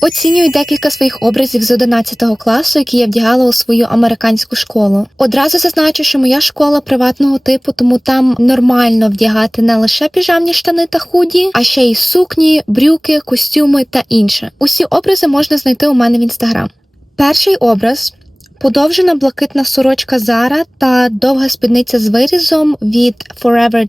Оцінюю декілька своїх образів з 11 класу, які я вдягала у свою американську школу. Одразу зазначу, що моя школа приватного типу, тому там нормально вдягати не лише піжамні штани та худі, а ще й сукні, брюки, костюми та інше. Усі образи можна знайти у мене в інстаграм. Перший образ. Подовжена блакитна сорочка Зара та довга спідниця з вирізом від Forever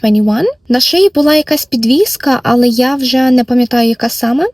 21. На шиї була якась підвіска, але я вже не пам'ятаю, яка саме.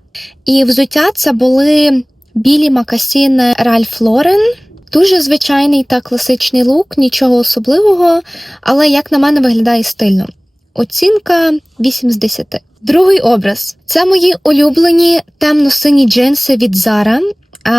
І взуття це були білі макасіни Ralph Lauren. Дуже звичайний та класичний лук, нічого особливого, але як на мене виглядає стильно. Оцінка 8 з 10. Другий образ це мої улюблені темно-сині джинси від Zara.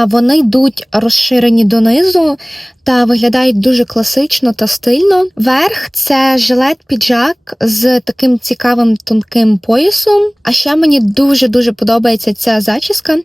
Вони йдуть розширені донизу та виглядають дуже класично та стильно. Верх це жилет піджак з таким цікавим тонким поясом. А ще мені дуже дуже подобається ця зачіска,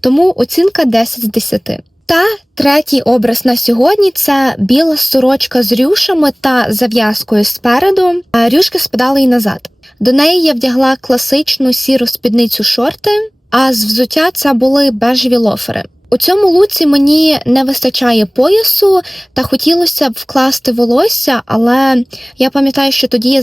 тому оцінка 10 з 10. Та третій образ на сьогодні це біла сорочка з рюшами та зав'язкою спереду. Рюшки спадали й назад. До неї я вдягла класичну сіру спідницю шорти, а з взуття це були бежеві лофери. У цьому луці мені не вистачає поясу та хотілося б вкласти волосся, але я пам'ятаю, що тоді я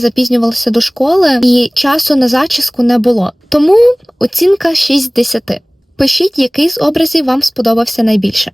запізнювалася до школи і часу на зачіску не було. Тому оцінка 6 з 10. Пишіть, який з образів вам сподобався найбільше.